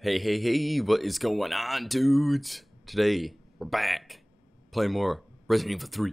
Hey, hey, hey, what is going on, dudes? Today, we're back playing more Resident Evil 3.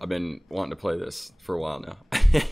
I've been wanting to play this for a while now.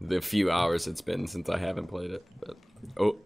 the few hours it's been since I haven't played it. But Oh,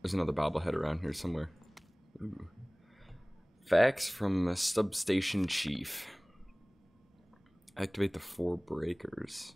there's another bobblehead around here somewhere. Ooh. Fax from substation chief. Activate the four breakers.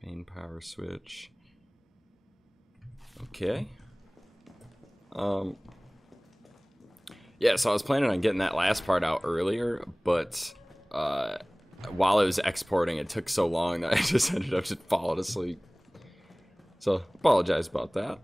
Main power switch. Okay. Um. Yeah, so I was planning on getting that last part out earlier, but uh, while I was exporting, it took so long that I just ended up just falling asleep. So, apologize about that.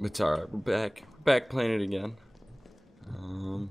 It's alright, we're back. We're back playing it again. Um,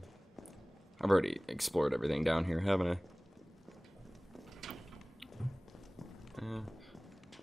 I've already explored everything down here, haven't I? Uh,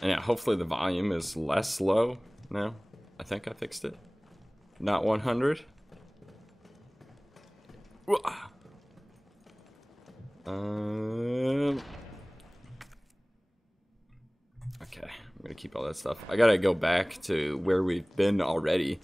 and yeah, hopefully the volume is less low now. I think I fixed it. Not 100. Um. Okay, I'm gonna keep all that stuff. I gotta go back to where we've been already.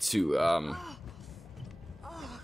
To um. Oh,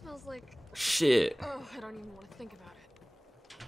smells like. Shit. Oh, I don't even want to think about it.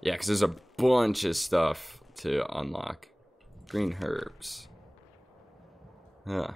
Yeah, because there's a bunch of stuff to unlock. Green herbs. Huh.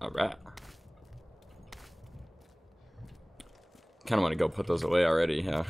Alright. Kind of want to go put those away already, yeah.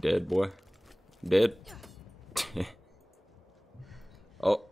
Dead, boy? Dead? oh.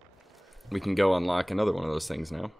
We can go unlock another one of those things now.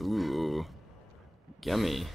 Ooh. Yummy.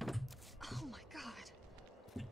Oh my god.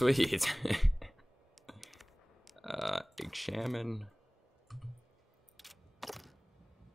Sweet. uh, examine.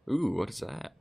Ooh, what is that?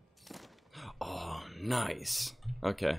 Oh, nice. Okay.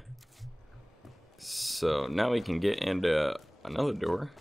So now we can get into another door.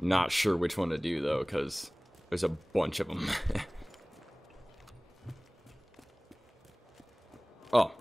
Not sure which one to do though, because there's a bunch of them. oh.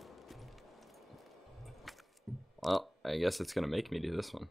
Well, I guess it's gonna make me do this one.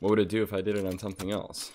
What would it do if I did it on something else?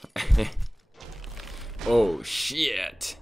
oh, shit!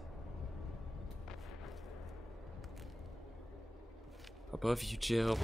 Above you, Jill.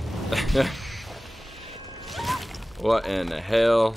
what in the hell?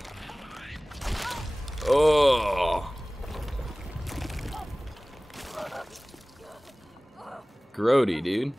Oh! Grody, dude.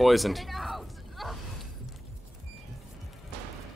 Poisoned.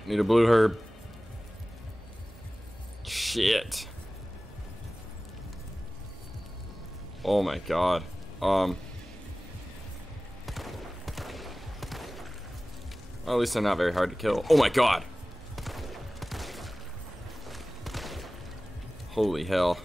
Need a blue herb. Shit. Oh my god. Um. Well, at least they're not very hard to kill. Oh my god. Holy hell.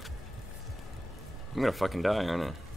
I'm gonna fucking die, aren't I?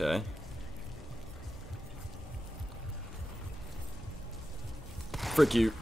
Okay. Frick you.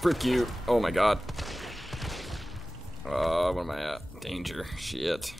Frick you. Oh my god. Uh, where am I at? Danger. Shit.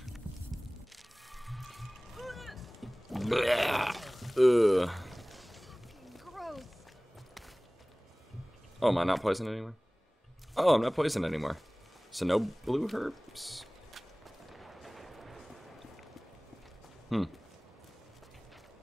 Ugh. Oh, am I not poisoned anymore? Oh, I'm not poisoned anymore. So no blue herbs? Hmm.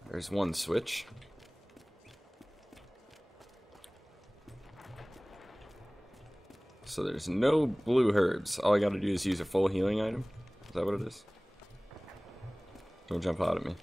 There's one switch. So there's no blue herbs. All I gotta do is use a full healing item. Is that what it is? Don't jump out at me.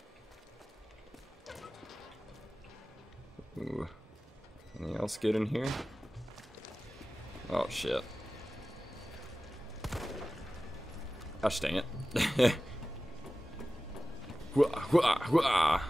Ooh. Anything else get in here? Oh shit. Gosh dang it. Hwah, hwah, hwah.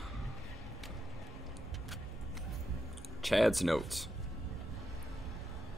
Chad's notes.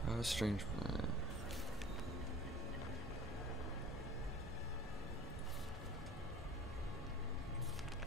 Oh, strange.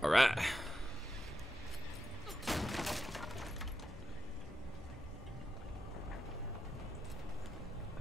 Alright. I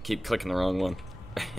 keep clicking the wrong one.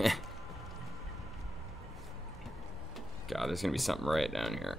God, there's gonna be something right down here.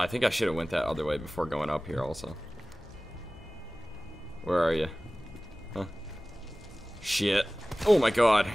I think I should have went that other way before going up here also. Where are you? Huh? Shit. Oh my god.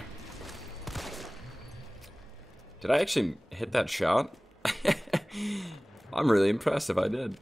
Did I actually hit that shot? I'm really impressed if I did.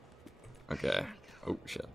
Okay. Oh, shit.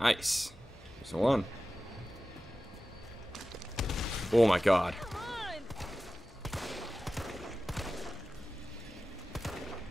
Nice. There's one. Oh my god.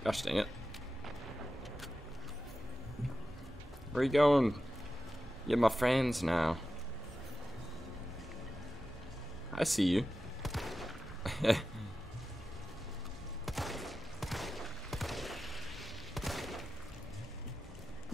Gosh dang it. Where you going? You're my friends now. I see you. Come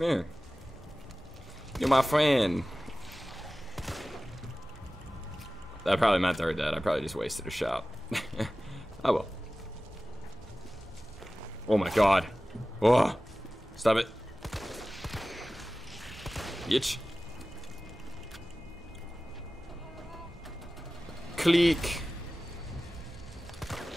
here. You're my friend. That probably meant they were dead. I probably just wasted a shot. oh well. Oh my god. Oh. Stop it. Bitch. Click.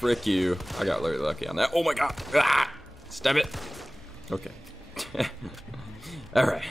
Frick you. I got very lucky on that. Oh my god. Ah! Stab it. Okay. Alright.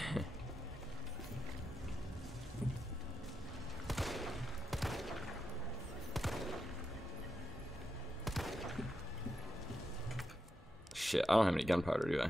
Shit, I don't have any gunpowder, do I?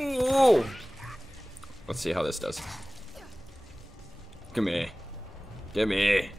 Whoa! Let's see how this does. Come here. Come here.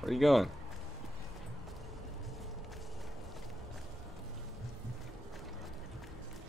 Where are you going?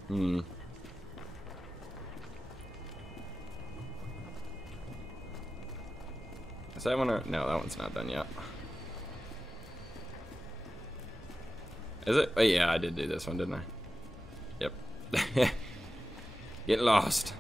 Hmm. Is that one or no, that one's not done yet. Is it? Oh yeah, I did do this one, didn't I? Yep. Get lost.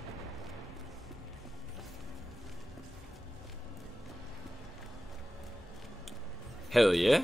Hell yeah.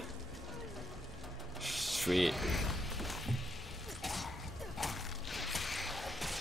Sweet.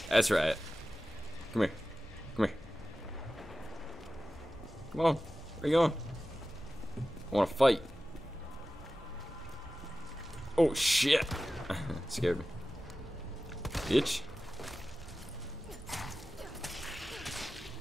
That's right. Come here. Come here. Come on. Where you going? I want to fight. Oh, shit. Scared me. Bitch.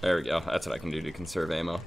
There we go. That's what I can do to conserve ammo.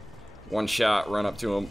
One shot, run up to him.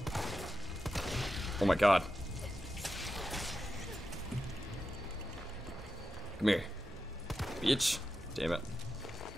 Oh my god. Come here. Bitch. Damn it.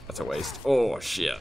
That's a waste. Oh, shit.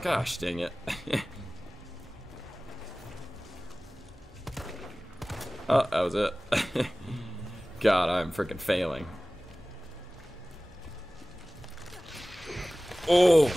Gosh, dang it. oh, that was it. God, I'm freaking failing. Oh!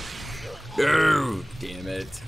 No! Damn it.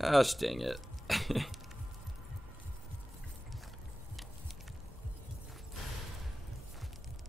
Gosh ah, dang it. I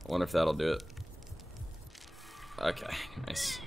wonder if that'll do it. Okay, nice.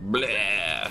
Blah.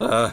uh.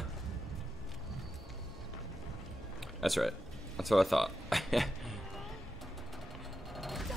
That's right. That's what I thought.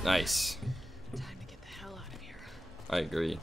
nice. Time to get the hell out of here. I agree.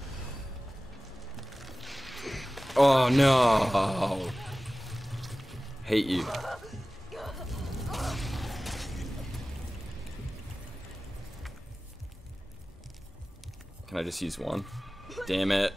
Oh no! Hate you. Can I just use one? Damn it.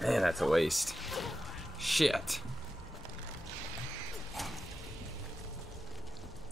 Man, that's a waste. Shit.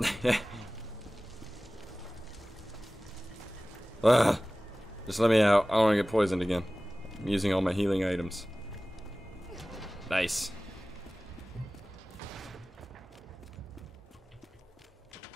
Ugh. Just let me out. I don't want to get poisoned again. I'm using all my healing items. Nice.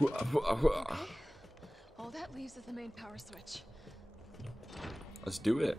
All that leaves is the main power switch. Let's do it.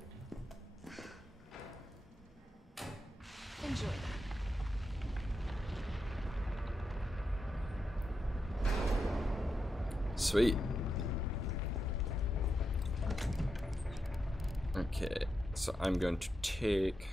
Enjoy that. Sweet. Okay, so I'm going to take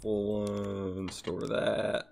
full one, store that.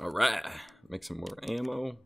Alright, make some more ammo.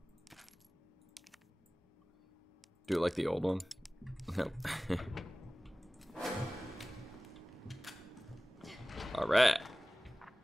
Do it like the old one. Nope. Alright.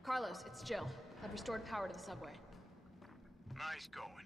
Carlos, it's Jill. I've restored power to the subway. Nice going.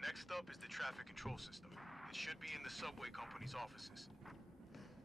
Next up is the traffic control system. It should be in the subway company's offices.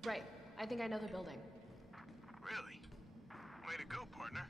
Right. I think I know the building. Really? Way to go, partner.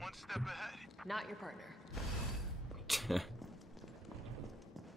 One step ahead. Not your partner.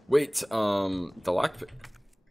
Wait, um, the lockpick.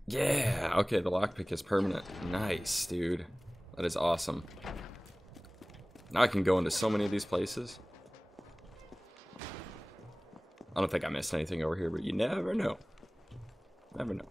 Yeah, okay, the lockpick is permanent. Nice, dude. That is awesome. Now I can go into so many of these places. I don't think I missed anything over here, but you never know. Never know.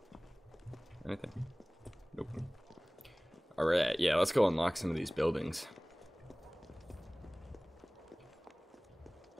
Anything? Nope. Alright, yeah, let's go unlock some of these buildings.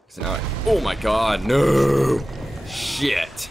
So now I, oh my god, no! Shit!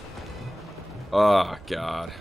Oh god.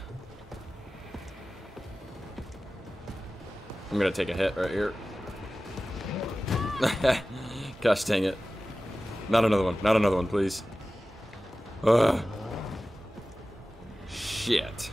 I'm gonna take a hit right here. Gosh dang it. Not another one, not another one, please. Ugh. Shit.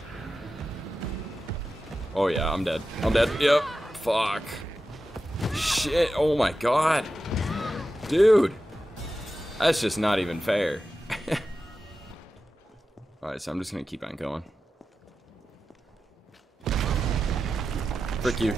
Oh yeah, I'm dead. I'm dead. Yep. Fuck. Shit. Oh my god. Dude. That's just not even fair. Alright, so I'm just gonna keep on going. Frick you.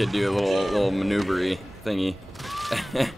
Could do a little little maneuvery thingy.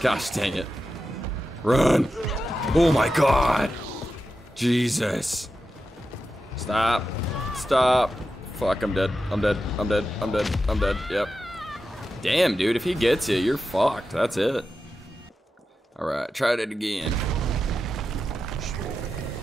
Gosh dang it. Run. Oh my god. Jesus. Stop. Stop. Fuck, I'm dead. I'm dead. I'm dead. I'm dead. I'm dead. Yep. Damn, dude, if he gets you, you're fucked. That's it. Alright, tried it again.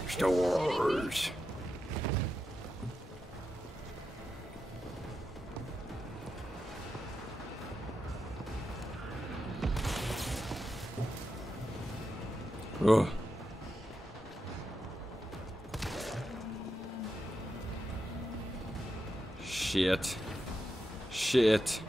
Stores. Ugh. Shit. Shit.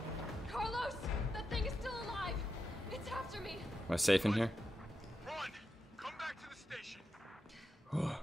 Carlos! That thing is still alive! It's after me! Am I safe in here? Run! Come back to the station.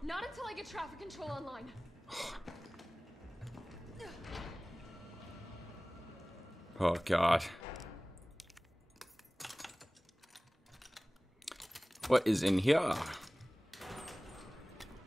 Not until I get traffic control online. Oh god. What is in here?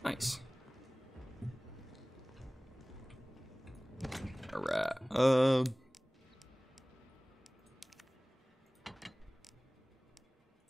Nice. Alright. Um.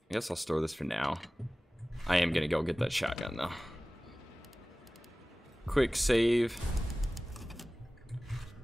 I guess I'll store this for now. I am gonna go get that shotgun though. Quick save.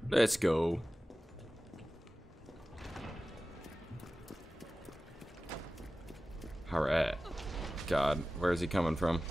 Let's go. Alright. God, where is he coming from?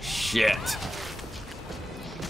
Shit.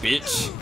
Bitch.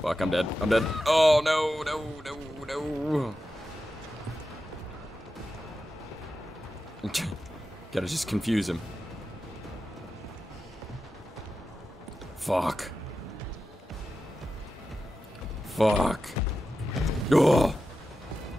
Fuck, I'm dead. I'm dead. Oh, no, no, no, no. Gotta just confuse him. Fuck. Fuck. Oh.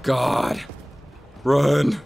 God. Run.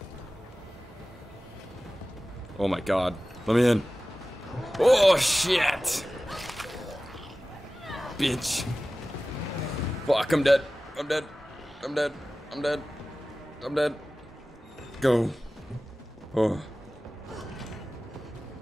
Oh my god. Let me in. Oh shit. Bitch. Fuck, I'm dead. I'm dead. I'm dead. I'm dead. I'm dead. Go. Oh.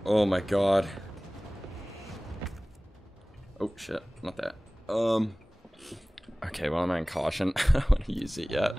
Oh my god. Oh shit, not that. Um. Okay, well I'm on caution. I don't want to use it yet.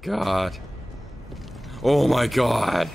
God. Oh my god.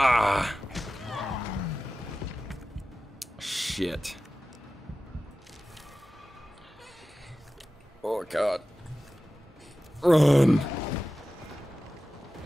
Ah. Shit. Oh god. Run.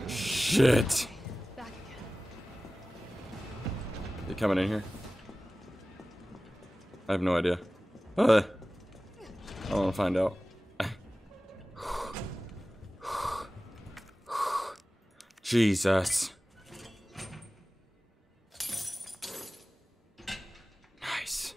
Shit. You coming in here? I have no idea. Uh, I want to find out. Jesus. Nice.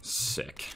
Sick.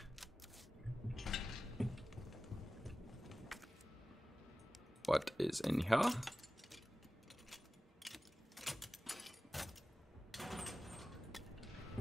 What is in here?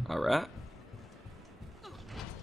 Alright.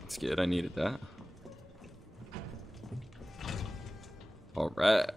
That's good, I needed that. Alright.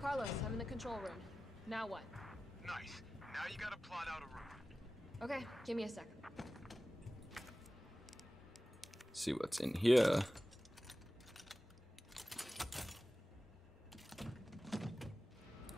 Carlos, I'm in the control room. Now what? Nice. Now you gotta plot out a route. Okay, give me a second. See what's in here.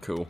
Cool.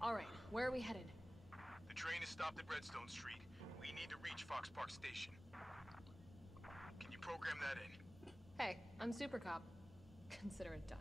All right, where are we headed? The train is stopped at Redstone Street. We need to reach Fox Park Station. Can you program that in? Hey, I'm Super Cop. Consider it done.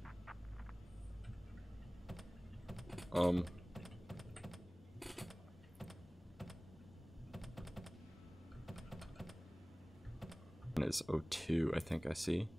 Um. Is O2, I think I see.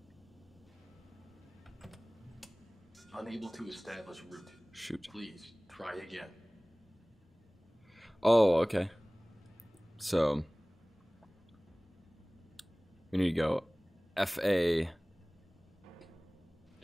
Unable to establish route. Shoot. Please try again. Oh, okay. So we need to go F A.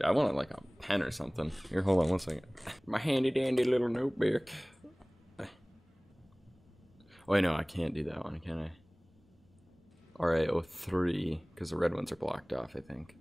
I want like a pen or something. Here, hold on one second. My handy dandy little notebook. Oh wait, no, I can't do that one, can I? RA03, because the red ones are blocked off, I think.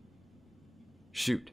Shoot.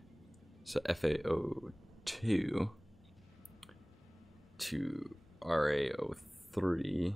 So FAO2 to RA03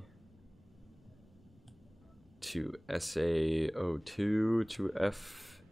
to SaO2 to F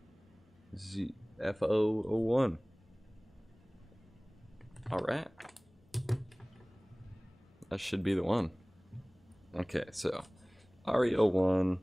Z FO01. All right. That should be the one. Okay, so RE01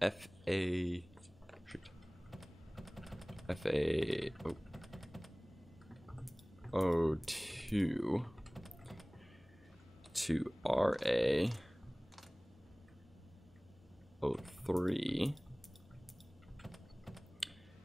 FA shoot. FA oh, O2 to RA O3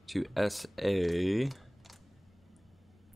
to SA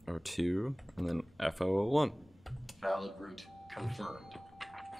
O2 and then FO01. Valid route confirmed.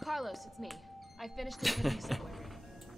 Carlos, it's me. I finished the interview somewhere.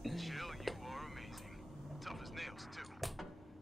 Jill, you are amazing. Tough as nails, too.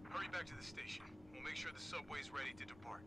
Hurry back to the station. We'll make sure the subway's ready to depart.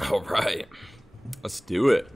All right, let's do it.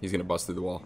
He's gonna bust through the wall.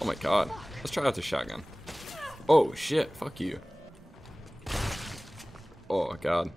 Oh my god. Let's try out the shotgun. Oh shit, fuck you. Oh god.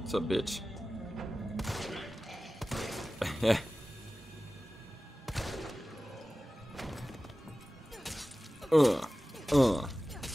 What's up, bitch? Uh, uh.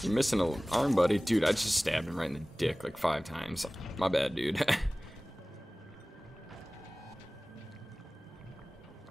You're missing an arm, buddy. Dude, I just stabbed him right in the dick like five times. My bad, dude.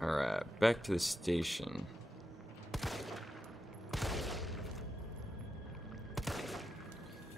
Alright, back to the station.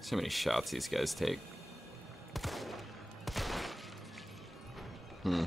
So many shots these guys take. Hmm.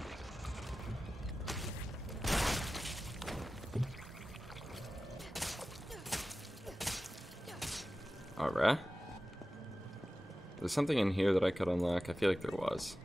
Alright. There's something in here that I could unlock. I feel like there was.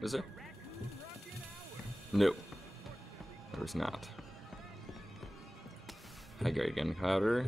Is there? No. There was not. High grade gunpowder.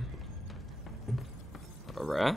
Alright.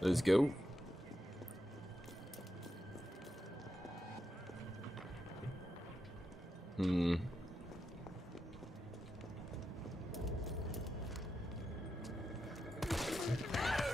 Let's go. Hmm.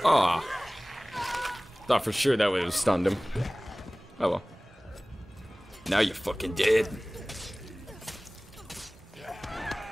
Ah. Thought for sure that would have stunned him. Oh well. Now you're fucking dead.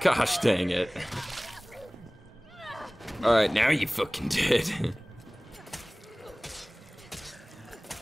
Gosh dang it. Alright, now you fucking dead.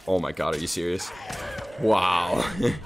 Oh my god, are you serious? Wow.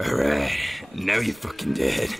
Alright, now you fucking dead.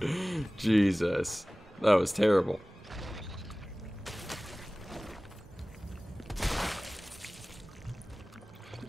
Jesus. That was terrible.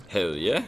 Hell yeah.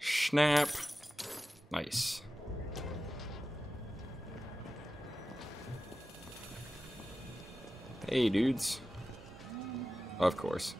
Snap. Nice. Hey, dudes. Of course.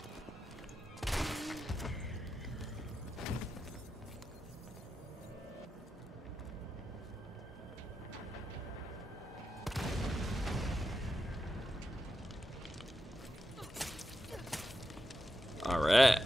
Alright.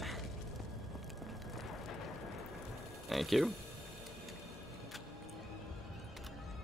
Thank you.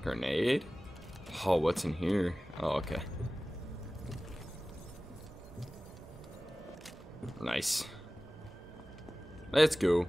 Grenade? Oh, what's in here? Oh, okay. Nice. Let's go.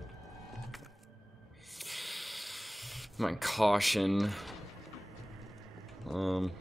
My caution. Um.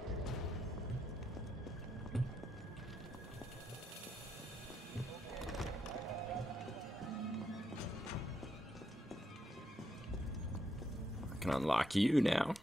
I can unlock you now.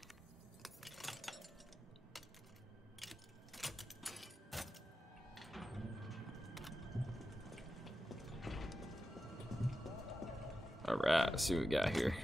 Let's see what we got here.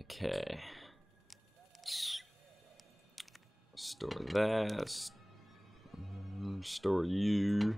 Okay. Store that. Mm, Store you.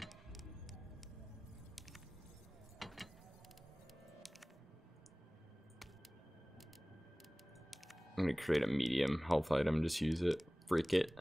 I'm gonna create a medium health item, just use it. Freak it.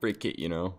Freak it, you know.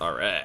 Alright.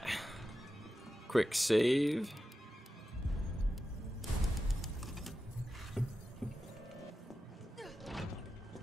Quick save.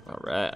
Alright.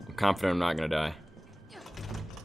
I'm confident I'm not gonna die.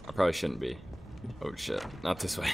I probably shouldn't be. Oh shit, not this way.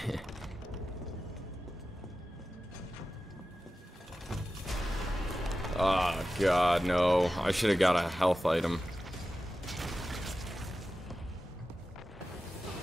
oh god, no. I should have got a health item.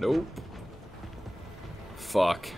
nope. Fuck.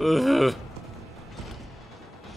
Ugh.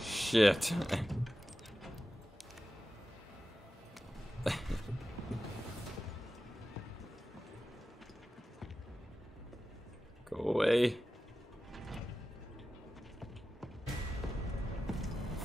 Shit. Go away.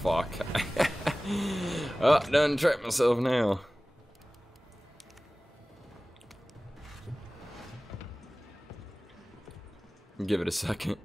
Fuck. oh, done trapped myself now. Give it a second.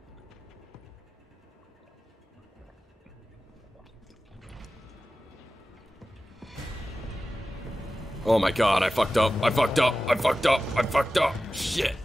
Oh my god, I fucked up. I fucked up. I fucked up. I fucked up. Shit.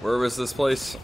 Where was this place?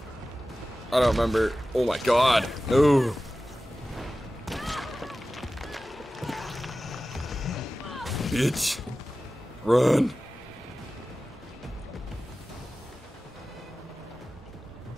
I don't remember. Oh my god. No. Bitch. Run.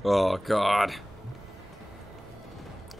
Oh god.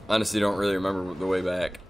Honestly, don't really remember the way back.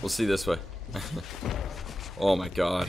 We'll see this way. oh my god.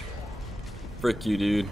Frick you, dude.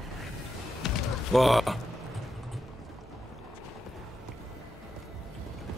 Whoa.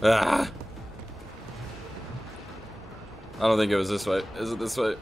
Ah. I don't think it was this way. Is it this way?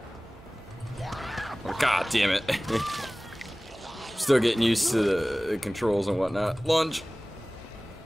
Oh, god damn it. Still getting used to the controls and whatnot. Lunge.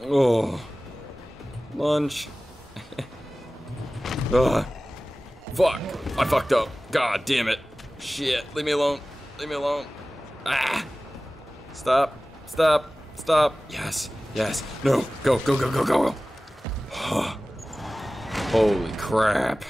Oh. Lunge. Ugh. Fuck. I fucked up. God damn it. Shit. Leave me alone. Leave me alone. Ah. Stop. Stop. Stop. Yes. Yes. No. Go. Go. Go. Go. Go. Holy crap.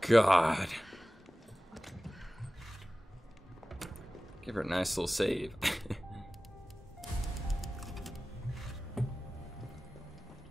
God. Give her a nice little save.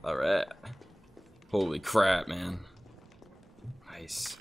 Alright. Holy crap, man. Nice.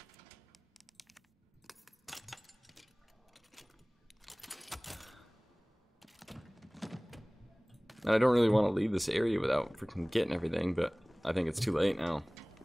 And I don't really want to leave this area without freaking getting everything, but I think it's too late now.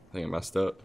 I think I messed up.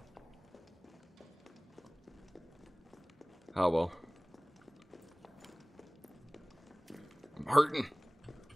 Oh well. I'm hurting.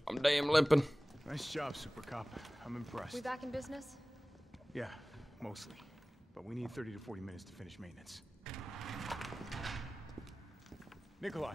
I'm damn limping. Nice job, Super Cop. I'm impressed. We back in business? Yeah, mostly. But we need 30 to 40 minutes to finish maintenance. Nikolai,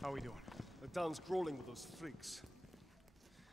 how are we doing? The town's crawling with those freaks.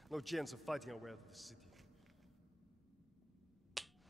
No chance of fighting our way out of the city.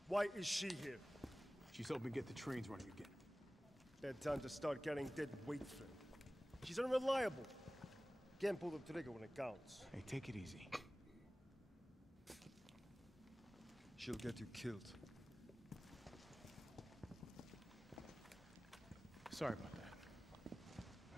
Why is she here? She's helping get the trains running again. Bad time to start getting dead weight, friend. She's unreliable. Can't pull the trigger when it counts. Hey, take it easy. She'll get you killed. Sorry about that.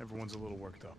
Everyone's a little worked up.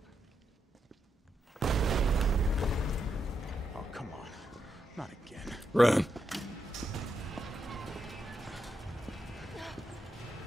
Oh, come on. Not again. Run.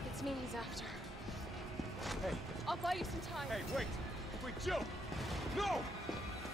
It's me he's after. Hey, I'll buy you some time. hey, wait! Wait, Jill! No!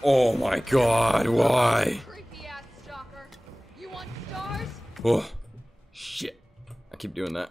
Oh my god, why? Creepy ass stalker. You want stars? Oh, shit. I keep doing that.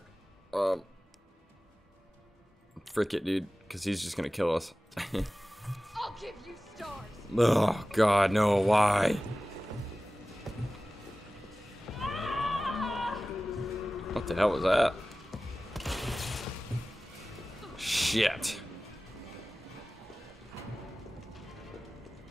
Um, frick it, dude, because he's just gonna kill us. I'll give you stars. oh god, no, why? The hell was that? Shit.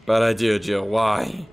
Bad idea, Jill. Why?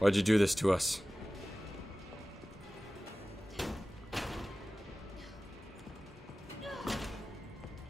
Why'd you do this to us?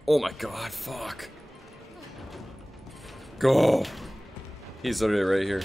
Oh my god, fuck. Go. He's literally right here.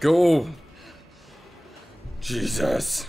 Go. Jesus.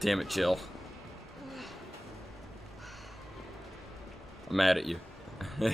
Damn it, Jill. I'm mad at you.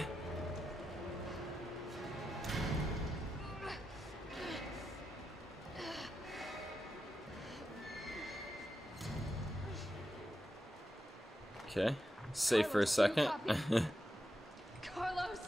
okay. Safe for a second. Carlos.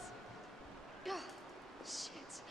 Ugh, shit.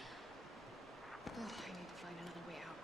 Oh, I need to find another way out.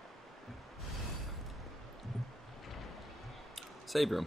Save room.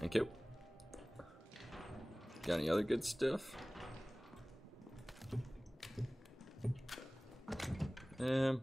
Thank you. Got any other good stuff? Um.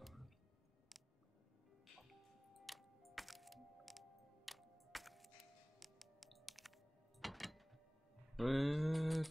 Uh,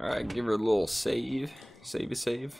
Alright, give her a little save. Save a save.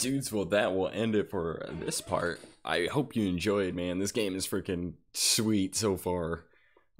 Dudes, well, that will end it for this part. I hope you enjoyed, man. This game is freaking sweet so far.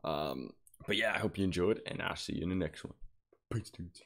Um, but yeah, I hope you enjoyed, and I'll see you in the next one. Peace, dudes.